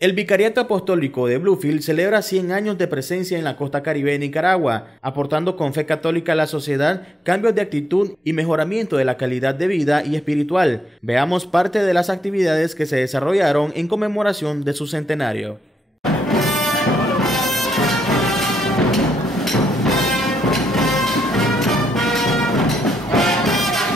El Vicariato Apostólico de Bluefield celebra 100 años de presencia en la costa caribe de Nicaragua, aportando con fe católica a la sociedad cambios de actitud y mejoramiento de la calidad de vida y espiritual. Veamos parte de las actividades que se desarrollaron en conmemoración de su centenario.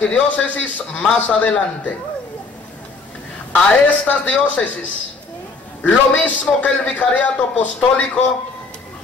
Arquidiócesis más adelante. A estas diócesis, lo mismo que el vicariato apostólico,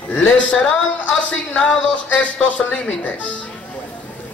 les serán asignados estos límites.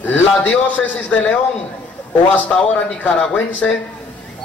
La diócesis de León, o hasta ahora nicaragüense,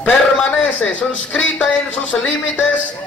permanece suscrita en sus límites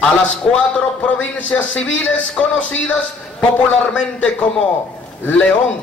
a las cuatro provincias civiles conocidas popularmente como León,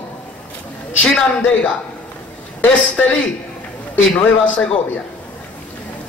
Chinandega, Estelí y Nueva Segovia.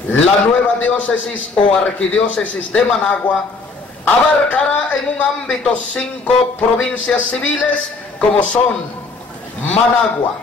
La nueva diócesis o arquidiócesis de Managua abarcará en un ámbito cinco provincias civiles como son Managua,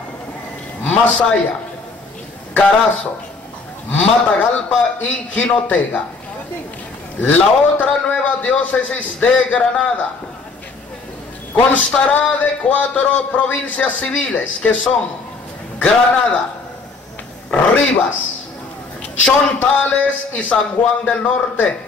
Masaya, Carazo, Matagalpa y Jinotega. La otra nueva diócesis de Granada constará de cuatro provincias civiles que son Granada, Rivas, Chontales y San Juan del Norte.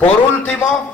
Por último,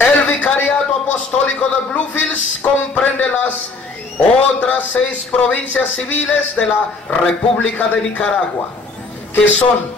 el Vicariato Apostólico de Bluefields comprende las otras seis provincias civiles de la República de Nicaragua, que son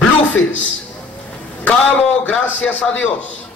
Bluefields, Cabo Gracias a Dios,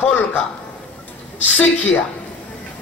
Polca, Siquia,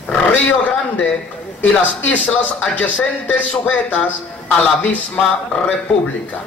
Río Grande y las islas adyacentes sujetas a la misma república.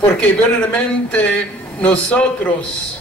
Porque verdaderamente nosotros,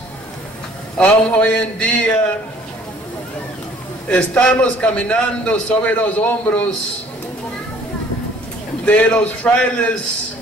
aún hoy en día, estamos caminando sobre los hombros de los frailes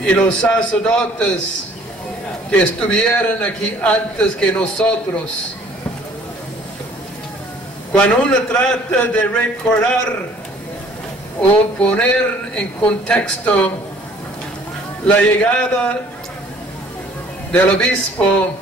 y los sacerdotes que estuvieron aquí antes que nosotros. Cuando uno trata de recordar o poner en contexto la llegada del obispo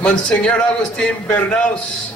Monseñor Agustín Bernaus,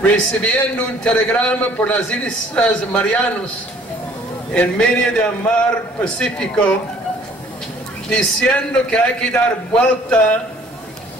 recibiendo un telegrama por las Islas Marianos en medio del mar Pacífico, diciendo que hay que dar vuelta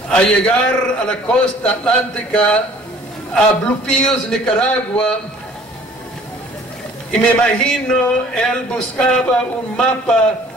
a llegar a la costa atlántica, a Bluefields, Nicaragua, y me imagino él buscaba un mapa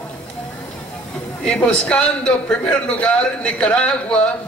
y buscando primer lugar Nicaragua,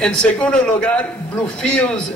en segundo lugar Bluefields.